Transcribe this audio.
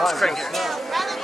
Crank it.